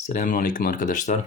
Selamünaleyküm arkadaşlar.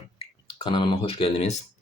Kanalıma hoş geldiniz.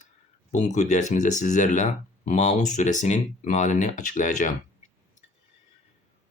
Bugünkü dersimizde sizlerle Maun suresinin mealini açıklayacağım.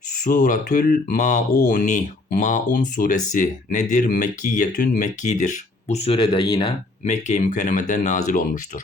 Suratül Mauni, Maun suresi nedir? Mekkiyetün Mekkidir. Bu surede yine Mekke-i Mükerreme'de nazil olmuştur.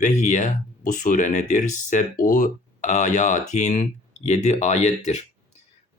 Ve hiye, bu sure nedir? Seb'u ayatin, 7 ayettir.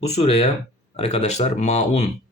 Bu sureye arkadaşlar Maun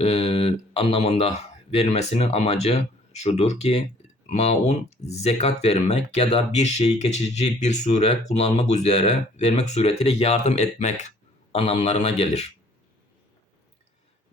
e, anlamında verilmesinin amacı şudur ki maun zekat vermek ya da bir şeyi geçici bir sure kullanmak üzere vermek suretiyle yardım etmek anlamlarına gelir.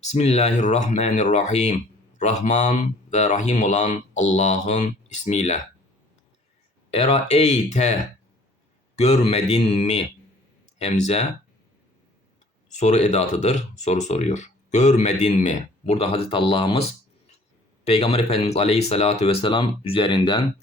Bismillahirrahmanirrahim. Rahman ve Rahim olan Allah'ın ismiyle. Era eyte görmedin mi? Hemze soru edatıdır. Soru soruyor görmedin mi? Burada Hazreti Allah'ımız Peygamber Efendimiz Aleyhisselatü Vesselam üzerinden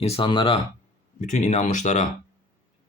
insanlara, bütün inanmışlara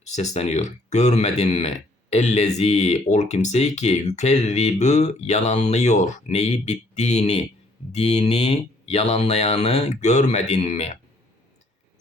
sesleniyor. Görmedin mi? Ellezi ol kimseyi ki yükezzibü yalanlıyor. Neyi bittiğini, dini yalanlayanı görmedin mi?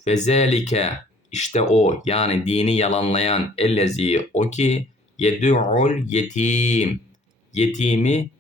Fezelike işte o yani dini yalanlayan ellezi o ki yed'ul yetim yetimi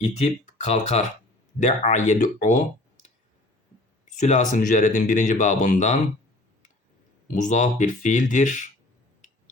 itip kalkar. De'a yed'u Sülasın mücerredin birinci babından muzaf bir fiildir.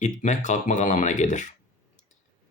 İtmek, kalkmak anlamına gelir.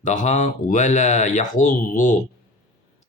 Daha ve la yahullu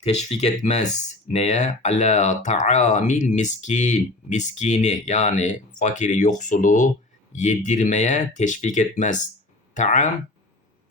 teşvik etmez neye? Ala ta'amil miskin. Miskini yani fakiri, yoksulu yedirmeye teşvik etmez. Ta'am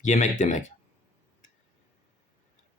yemek demek.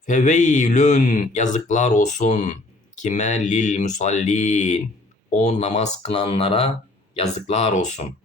Feveylün yazıklar olsun kime lil musallin o namaz kılanlara yazıklar olsun.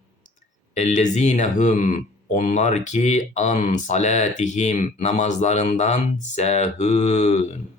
Ellezinehum onlar ki an salatihim namazlarından sehün.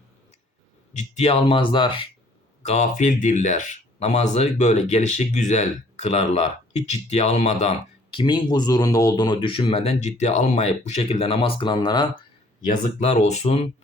Ciddiye almazlar, gafildirler. Namazları böyle gelişi güzel kılarlar. Hiç ciddiye almadan, kimin huzurunda olduğunu düşünmeden ciddiye almayıp bu şekilde namaz kılanlara yazıklar olsun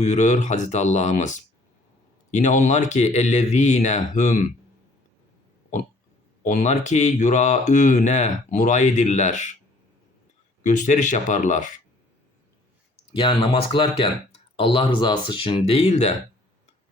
buyuruyor Hazreti Allah'ımız. Yine onlar ki ellezine hum onlar ki yuraüne murayidirler. Gösteriş yaparlar. Yani namaz kılarken Allah rızası için değil de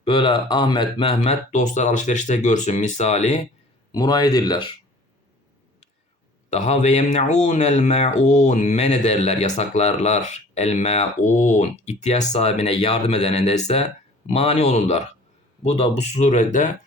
böyle Ahmet, Mehmet dostlar alışverişte görsün misali murayidirler. Daha ve yemne'un el ma'un men ederler, yasaklarlar. El ma'un ihtiyaç sahibine yardım eden ise mani olurlar. Bu da bu surede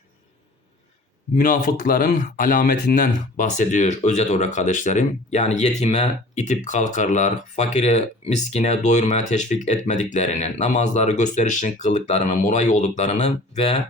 münafıkların alametinden bahsediyor özet olarak kardeşlerim. Yani yetime itip kalkarlar, fakire, miskine doyurmaya teşvik etmediklerini, namazları gösterişin kıldıklarını, muray olduklarını ve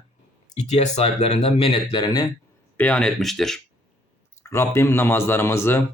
ihtiyaç sahiplerinden men etlerini beyan etmiştir. Rabbim namazlarımızı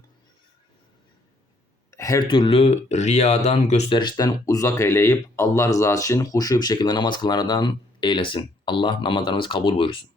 her türlü riyadan, gösterişten uzak eyleyip Allah rızası için huşu bir şekilde namaz kılanlardan eylesin. Allah namazlarımızı kabul buyursun.